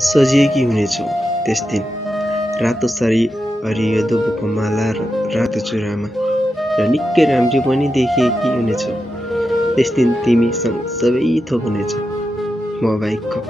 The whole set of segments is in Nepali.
सजिएकी हुनेछौँ। त्यस दिन रातो सारी हरियो दुबोको माला र रातो चुरामा र निकै राम्री पनि देखिएकी हुनेछौ। त्यस दिन तिमीसँग सबै थोक हुनेछ। म बाहेकको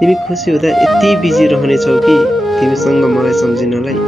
तिमी खुसी हुँदा यति बिजी रहनेछौ कि तिमीसँग मलाई सम्झिनलाई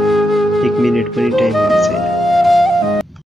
एक मिनट पनि टाइम हुनेछ।